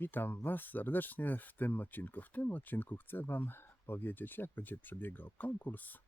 Witam Was serdecznie w tym odcinku. W tym odcinku chcę Wam powiedzieć, jak będzie przebiegał konkurs.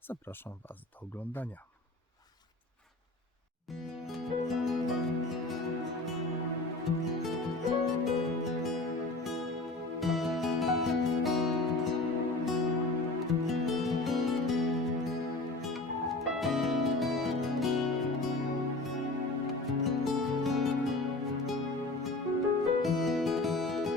Zapraszam Was do oglądania.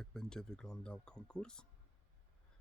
Jak będzie wyglądał konkurs?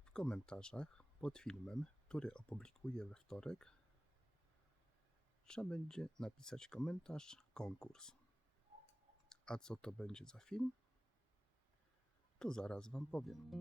W komentarzach pod filmem, który opublikuję we wtorek, trzeba będzie napisać komentarz konkurs. A co to będzie za film? To zaraz Wam powiem.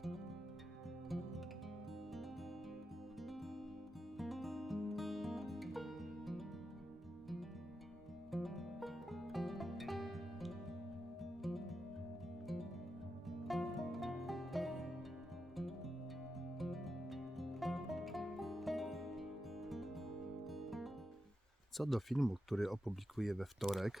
Co do filmu, który opublikuję we wtorek,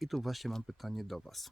i tu właśnie mam pytanie do Was.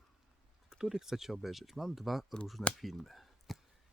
Który chcecie obejrzeć? Mam dwa różne filmy.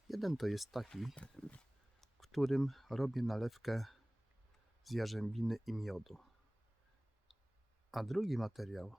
Jeden to jest taki, w którym robię nalewkę z jarzębiny i miodu. A drugi materiał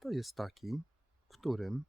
to jest taki, w którym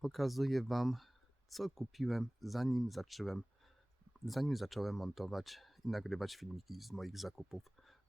pokazuję Wam, co kupiłem zanim zacząłem, zanim zacząłem montować i nagrywać filmiki z moich zakupów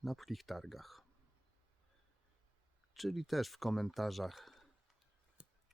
na plich targach. Czyli też w komentarzach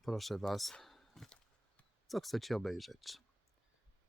proszę Was, co chcecie obejrzeć.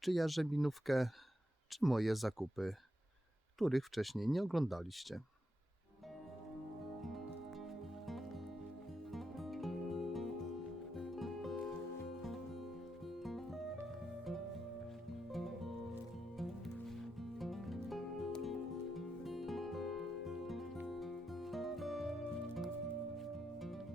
Czy jarzębinówkę, czy moje zakupy, których wcześniej nie oglądaliście.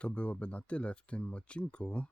To byłoby na tyle w tym odcinku.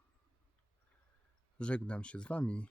Żegnam się z Wami.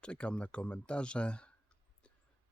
Czekam na komentarze.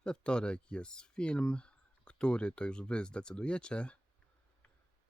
We wtorek jest film, który to już Wy zdecydujecie.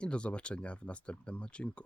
I do zobaczenia w następnym odcinku.